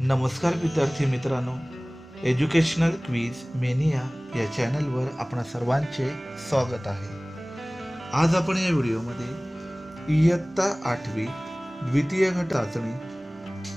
नमस्कार विद्यार्थी मित्रांनो. एज्युकेशनल क्वीज मेनिया या चॅनलवर आपणा सर्वांचे स्वागत आहे. आज आपण या व्हिडिओमध्ये इयत्ता आठवी द्वितीय गट चाचणी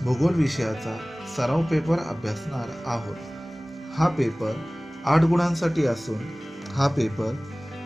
भूगोल विषयाचा सराव पेपर अभ्यासणार आहोत. हा पेपर आठ गुणांसाठी असून हा पेपर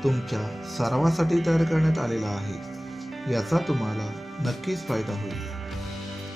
तुमच्या सरावासाठी तयार करण्यात आलेला आहे. याचा तुम्हाला नक्कीच फायदा होईल.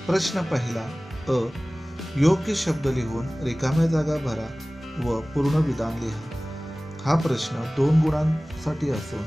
प्रश्न पहिला अ योग्य शब्द लिहून रिकाम्या जागा भरा व पूर्ण विधान लिहा. हा प्रश्न दोन गुणांसाठी असून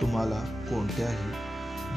तुम्हाला कोणत्याही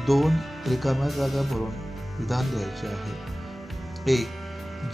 दोन रिकाम्या जागा भरून विधान लिहायचे आहे. एक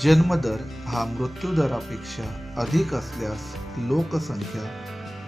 जन्मदर हा मृत्यूदरापेक्षा अधिक असल्यास लोकसंख्या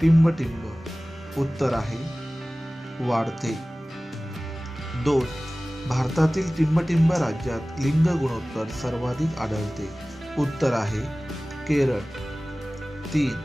टिंबटिंब. उत्तर आहे वाढते. दोन भारतातील टिंबटिंब राज्यात लिंग गुणोत्तर सर्वाधिक आढळते. उत्तर आहे केरळ. तीन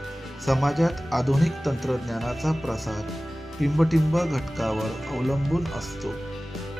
समाजात आधुनिक तंत्रज्ञानाचा प्रसार टिंबटिंब घटकावर अवलंबून असतो.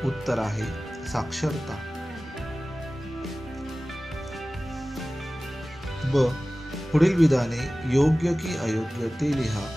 उत्तर आहे साक्षरता. ब पुढील विधाने योग्य की अयोग्य ते लिहा.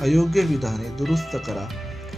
अयोग्य विधाने दुरुस्त करा.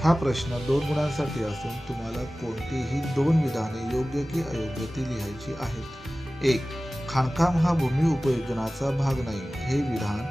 हा प्रश्न दोन गुणांसाठी असून तुम्हाला कोणतीही दोन विधाने योग्य की अयोग्य ती लिहायची आहेत. एक खाणकाम हा भूमी उपयोजनाचा भाग नाही. हे विधान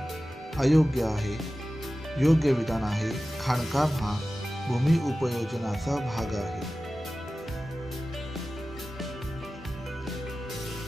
अयोग्य आहे. योग्य विधान आहे. खाणकाम हा भूमी उपयोजनाचा भाग आहे.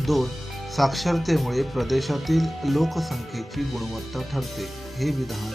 दोन साक्षरतेमुळे प्रदेशातील लोकसंख्येची गुणवत्ता ठरते. हे विधान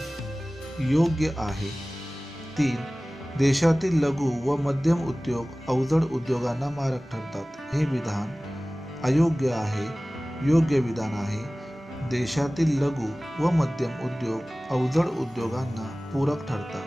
योग्य आहे. तीन देशातील लघु व मध्यम उद्योग अवजड उद्योगांना मारक ठरतात. हे विधान अयोग्य आहे. योग्य विधान आहे. देशातील लघु व मध्यम उद्योग अवजड उद्योगांना पूरक ठरतात.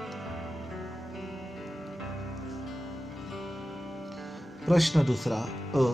प्रश्न दुसरा अ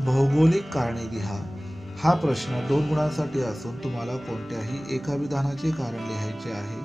भौगोलिक कारणे लिहा हा प्रश्न दोन गुणांसाठी असून तुम्हाला कोणत्याही एका विधानाचे कारण लिहायचे आहे.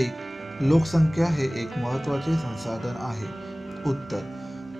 एक लोकसंख्या हे एक महत्त्वाचे संसाधन आहे. उत्तर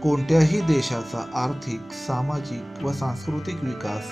कोणत्याही देशाचा आर्थिक सामाजिक व सांस्कृतिक विकास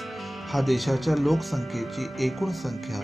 हा देशाच्या लोकसंख्येची एकूण संख्या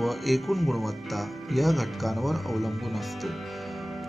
व एकूण गुणवत्ता या घटकांवर अवलंबून असतो.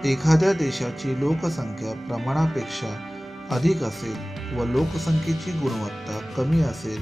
एखाद्या देशाची लोकसंख्या प्रमाणापेक्षा अधिक असेल व लोकसंख्येची गुणवत्ता कमी असेल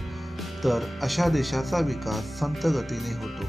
तर अशा देशाचा विकास संत गतीने होतो.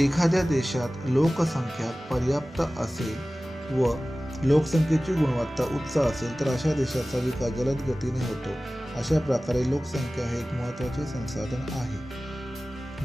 एखाद्या देशात लोकसंख्या पर्याप्त असेल व लोकसंख्येची गुणवत्ता उच्च असेल तर अशा देशाचा विकास जलद गतीने होतो. अशा प्रकारे लोकसंख्या हे एक महत्त्वाचे संसाधन आहे.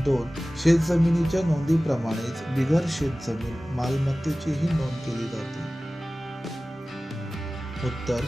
दोन शेतजमिनीच्या नोंदीप्रमाणेच बिगर शेतजमीन मालमत्तेचीही नोंद केली जाते. उत्तर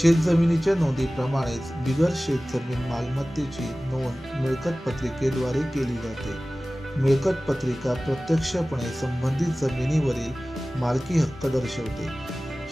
शेतजमिनीच्या नोंदीप्रमाणेच बिगर शेतजमीन मालमत्तेची नोंद मिळकत पत्रिकेद्वारे केली जाते. मिळकत पत्रिका प्रत्यक्षपणे संबंधित जमिनीवरील मालकी हक्क दर्शवते.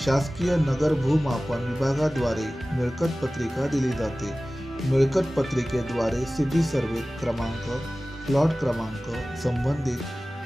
शासकीय नगर भूमापन विभागाद्वारे मिळकत पत्रिका दिली जाते. मिळकत पत्रिकेद्वारे सिटी सर्वे क्रमांक प्लॉट क्रमांक संबंधित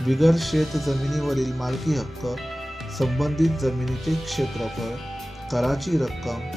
बिगर शेत जमिनीवरील मालकी हक्क संबंधित जमिनीचे क्षेत्रफळ कराची रक्कम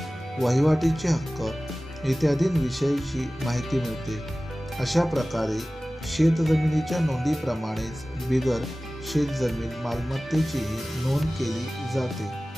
वहिवाटीचे हक्क इत्यादींविषयीची माहिती मिळते. अशा प्रकारे शेतजमिनीच्या नोंदीप्रमाणेच बिगर शेतजमीन मालमत्तेचीही नोंद केली जाते.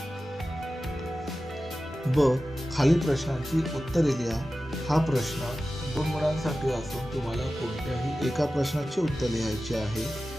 ब. खालील प्रश्नांची उत्तरे लिहा हा प्रश्न दोन गुणांसाठी असून तुम्हाला कोणत्याही एका प्रश्नाचे उत्तर लिहायचे आहे.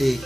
एक.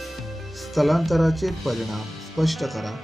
स्थलांतराचे परिणाम स्पष्ट करा.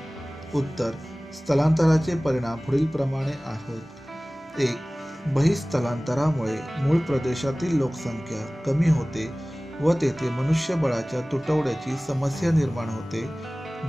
उत्तर. स्थलांतराचे परिणाम पुढील प्रमाणे आहेत. एक. बहिस्थलांतरामुळे मूळ प्रदेशातील लोकसंख्या कमी होते व तेथे मनुष्यबळाच्या तुटवड्याची समस्या निर्माण होते.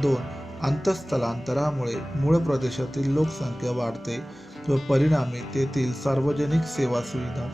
दोन अंतस्थलांतरामुळे मूळ प्रदेशातील लोकसंख्या वाढते व परिणामी तेथील सार्वजनिक सेवा सुविधा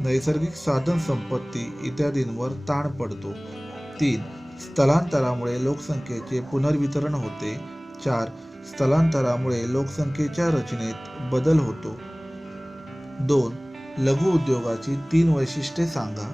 नैसर्गिक साधन संपत्ती इत्यादींवर ताण पडतो. तीन स्थलांतरामुळे लोकसंख्येचे पुनर्वितरण होते. चार स्थलांतरामुळे लोकसंख्येच्या रचनेत बदल होतो. दोन लघु उद्योगाची तीन वैशिष्ट्ये सांगा.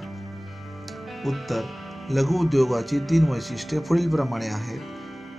उत्तर लघु उद्योगाची तीन वैशिष्ट्ये पुढीलप्रमाणे आहेत.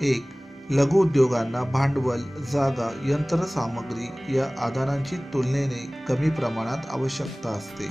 एक लघु उद्योगांना भांडवल जागा यंत्रसामग्री या आधारांची तुलनेने कमी प्रमाणात आवश्यकता असते.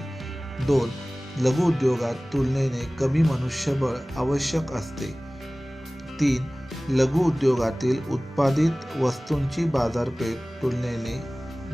दोन लघु उद्योगात तुलनेने कमी मनुष्यबळ आवश्यक असते. तीन लघु उद्योगातील उत्पादित वस्तूंची बाजारपेठ तुलनेने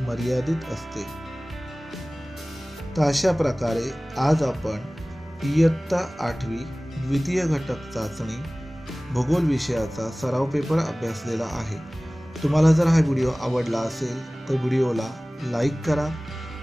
मर्यादित असते. तर अशा प्रकारे आज आपण इयत्ता आठवी द्वितीय घटक चाचणी भूगोल विषयाचा सराव पेपर अभ्यासलेला आहे. तुम्हाला जर हा व्हिडिओ आवडला असेल तर व्हिडिओला लाईक करा.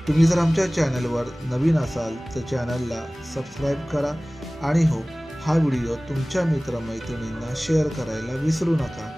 तुम्ही जर आमच्या चॅनलवर नवीन असाल तर चॅनलला सबस्क्राईब करा आणि हो हा व्हिडिओ तुमच्या मित्रमैत्रिणींना शेअर करायला विसरू नका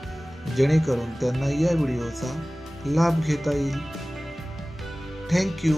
जेणेकरून त्यांना या व्हिडिओचा लाभ घेता येईल. थँक्यू